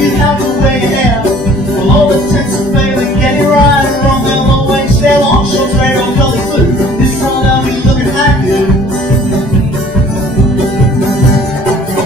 you have to it all failing, right wrong, they'll always on short rail, blue. This time I'll be looking at you.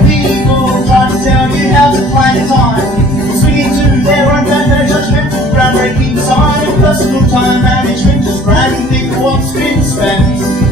People you to plan your time. Their own groundbreaking personal time management, just grabbing things, what's been spent.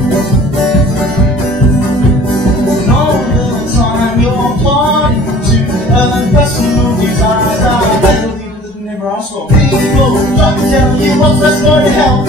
Best for your.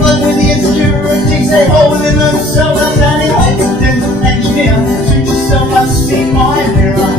But with the insecurities they hold within themselves, see my mirror.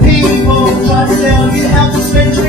People try to tell you how to spend your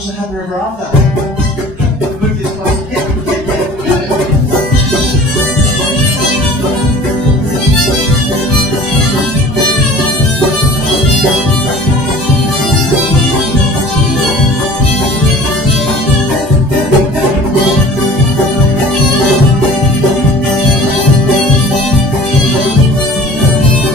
Your mother should have her ever after. Move this